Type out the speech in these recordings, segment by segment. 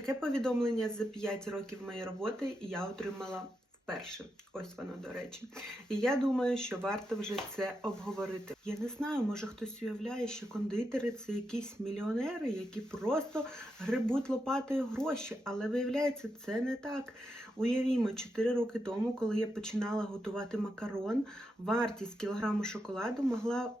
Таке повідомлення за 5 років моєї роботи я отримала вперше. Ось воно, до речі. І я думаю, що варто вже це обговорити. Я не знаю, може хтось уявляє, що кондитери це якісь мільйонери, які просто грибуть лопатою гроші, але виявляється, це не так. Уявімо, 4 роки тому, коли я починала готувати макарон, вартість кілограму шоколаду могла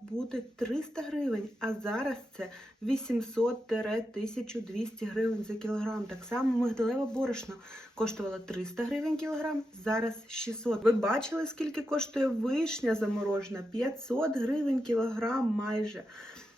бути 300 гривень, а зараз це 800-1200 гривень за кілограм. Так само мигдалеве борошно коштувало 300 гривень кілограм, зараз 600. Ви бачили, скільки коштує вишня заморожена? 500 гривень кілограм майже.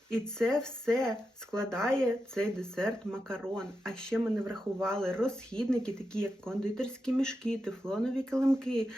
І це все складає цей десерт макарон. А ще ми не врахували розхідники, такі як кондитерські мішки, тефлонові килимки,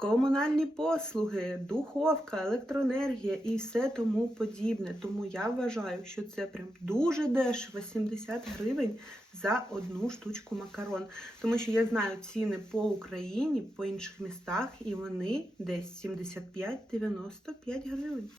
комунальні послуги, духовка, електроенергія і все тому подібне. Тому я вважаю, що це прям дуже дешево, 70 гривень за одну штучку макарон. Тому що я знаю ціни по Україні, по інших містах, і вони десь 75-95 гривень.